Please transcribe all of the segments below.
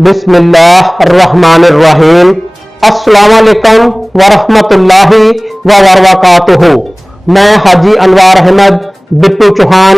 बिस्मिल्लाहिर्रहमानिर्रहीम अस्सलाम वालेकुम वरहमतुल्लाहि व बरकातुहू मैं हाजी अनवार अहमद बिट्टू चौहान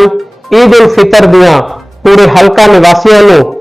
ईद उल ਫਿਤਰ ਦੀਆਂ ਪੂਰੇ ਹਲਕਾ ਨਿਵਾਸੀਆਂ ਨੂੰ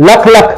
ਲੱਖ ਲੱਖ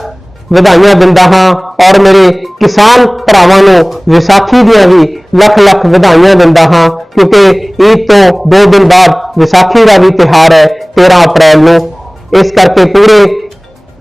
ਵਧਾਈਆਂ ਦਿੰਦਾ ਹਾਂ ਔਰ ਮੇਰੇ ਕਿਸਾਨ ਭਰਾਵਾਂ ਨੂੰ ਵਿਸਾਖੀ ਦੀਆਂ ਵੀ ਲੱਖ ਲੱਖ ਵਧਾਈਆਂ ਦਿੰਦਾ ਹਾਂ ਕਿਉਂਕਿ ਈਦ ਤੋਂ 2 ਦਿਨ ਬਾਅਦ ਵਿਸਾਖੀ ਦਾ ਵੀ ਤਿਹਾਰ ਹੈ 13 ਅਪ੍ਰੈਲ ਨੂੰ ਇਸ ਕਰਕੇ ਪੂਰੇ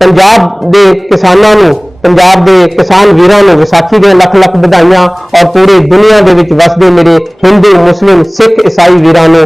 ਪੰਜਾਬ ਦੇ ਕਿਸਾਨਾਂ ਨੂੰ, ਪੰਜਾਬ ਦੇ ਕਿਸਾਨ ਵੀਰਾਂ ਨੂੰ ਵਿਸਾਖੀ ਦੀਆਂ ਲੱਖ ਲੱਖ ਵਧਾਈਆਂ ਔਰ ਪੂਰੀ ਦੁਨੀਆ ਦੇ ਵਿੱਚ ਵਸਦੇ ਮੇਰੇ ਹਿੰਦੂ, ਮੁਸਲਿਮ, ਸਿੱਖ, ਈਸਾਈ ਵੀਰਾਂ ਨੂੰ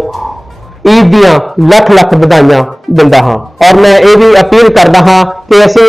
ਈਦ ਦੀਆਂ ਲੱਖ ਲੱਖ ਵਧਾਈਆਂ ਦਿੰਦਾ ਹਾਂ। ਔਰ ਮੈਂ ਇਹ ਵੀ ਅਪੀਲ ਕਰਦਾ ਹਾਂ ਕਿ ਅਸੀਂ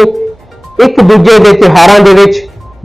ਇੱਕ ਦੂਜੇ ਦੇ ਤਿਉਹਾਰਾਂ ਦੇ ਵਿੱਚ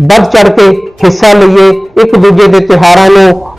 ਵੱਧ ਚੜ ਕੇ ਹਿੱਸਾ ਲਈਏ, ਇੱਕ ਦੂਜੇ ਦੇ ਤਿਉਹਾਰਾਂ ਨੂੰ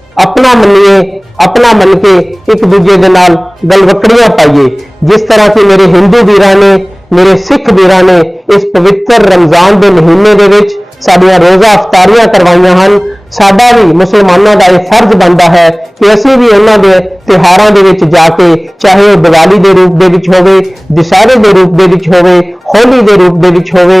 ਆਪਣਾ ਮੰਨੀਏ, ਆਪਣਾ ਮੰਨ ਕੇ ਇੱਕ ਦੂਜੇ ਦੇ ਨਾਲ ਗਲਵਕੜੀਆਂ ਪਾਈਏ। ਜਿਸ ਤਰ੍ਹਾਂ ਕਿ ਮੇਰੇ ਹਿੰਦੂ ਵੀਰਾਂ ਨੇ ਮੇਰੇ ਸਿੱਖ ਵੀਰਾਂ ਨੇ ਇਸ ਪਵਿੱਤਰ ਰਮਜ਼ਾਨ ਦੇ ਮਹੀਨੇ ਦੇ ਵਿੱਚ ਸਾਡੀਆਂ ਰੋਜ਼ਾ ਅਫਤਾਰੀਆਂ ਕਰਵਾਈਆਂ ਹਨ। ਸਾਡਾ ਵੀ ਮੁਸਲਮਾਨਾਂ ਦਾ ਇਹ ਫਰਜ਼ ਬਣਦਾ ਹੈ ਕਿ ਅਸੀਂ ਵੀ ਉਹਨਾਂ ਦੇ ਤਿਉਹਾਰਾਂ ਦੇ ਵਿੱਚ ਜਾ ਕੇ ਚਾਹੇ ਉਹ ਦੀਵਾਲੀ ਦੇ ਰੂਪ ਦੇ ਵਿੱਚ ਹੋਵੇ, ਦੁਸਹਿਰੇ ਦੇ ਰੂਪ ਦੇ ਵਿੱਚ ਹੋਵੇ, ਹੋਲੀ ਦੇ ਰੂਪ ਦੇ ਵਿੱਚ ਹੋਵੇ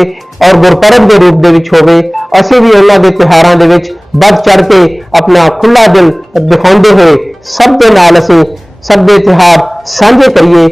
ਔਰ ਗੁਰਪੁਰਬ ਦੇ ਰੂਪ ਦੇ ਵਿੱਚ ਹੋਵੇ, ਅਸੀਂ ਵੀ ਉਹਨਾਂ ਦੇ ਤਿਉਹਾਰਾਂ ਦੇ ਵਿੱਚ ਵੱਧ ਚੜ ਕੇ ਆਪਣਾ ਖੁੱਲਾ ਦਿਲ ਦਿਖਾਉਂਦੇ ਹੋਏ ਸਭ ਦੇ ਨਾਲ ਅਸੀਂ ਸਭ ਦੇ ਤਿਉਹਾਰ ਸਾਂਝੇ ਕਰੀਏ।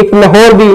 ਇੱਕ ਮੈਂ ਵੀ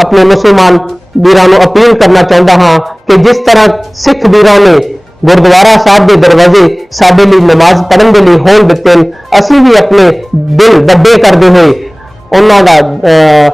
ਆਪਣੇ ਮੁਸਲਮਾਨ ਵੀਰਾਂ ਨੂੰ ਅਪੀਲ ਕਰਨਾ ਚਾਹੁੰਦਾ ਹਾਂ ਕਿ ਜਿਸ ਤਰ੍ਹਾਂ ਸਿੱਖ ਵੀਰਾਂ ਨੇ ਗੁਰਦੁਆਰਾ ਸਾਹਿਬ ਦੇ ਦਰਵਾਜ਼ੇ ਸਾਡੇ ਲਈ ਨਮਾਜ਼ ਪੜ੍ਹਨ ਦੇ ਲਈ ਹੋਣ ਦਿੱਤੇ ਅਸੀਂ ਵੀ ਆਪਣੇ ਦਿਲ ਵੱਡੇ ਕਰਦੇ ਹੋਏ ਉਹਨਾਂ ਦਾ ਅਹ,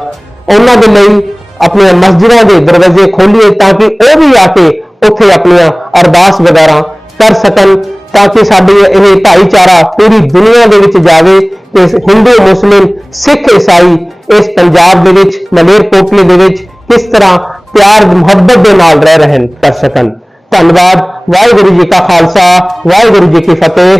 ਉਹਨਾਂ ਦੇ ਲਈ ਆਪਣੀਆਂ ਮਸਜਿਦਾਂ ਦੇ ਦਰਵਾਜ਼ੇ ਖੋਲੀਏ ਤਾਂ ਕਿ ਉਹ ਵੀ ਆ ਕੇ ਉੱਥੇ ਆਪਣੀਆਂ ਅਰਦਾਸ ਵਗੈਰਾ ਕਰ ਸਕਣ। ਤਾਂ ਕਿ ਸਾਡੀ ਇਹ ਭਾਈਚਾਰਾ ਪੂਰੀ ਦੁਨੀਆ ਦੇ ਵਿੱਚ ਜਾਵੇ ਤੇ ਹਿੰਦੂ, ਮੁਸਲਿਮ, ਸਿੱਖ, ਈਸਾਈ ਇਸ ਪੰਜਾਬ ਦੇ ਵਿੱਚ ਮਲੇਰਕੋਟਲੇ ਦੇ ਵਿੱਚ ਕਿਸ ਤਰ੍ਹਾਂ ਪਿਆਰ, ਮੁਹੱਬਤ ਦੇ ਨਾਲ ਰਹਿ ਰਹਿਣ ਕਰ ਸਕਣ। ਧੰਨਵਾਦ। ਵਾਹਿਗੁਰੂ ਜੀ ਕਾ ਖਾਲਸਾ, ਵਾਹਿਗੁਰੂ ਜੀ ਕੀ ਫਤਿਹ।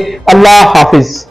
ਅੱਲਾ ਹਾਫਿਜ਼।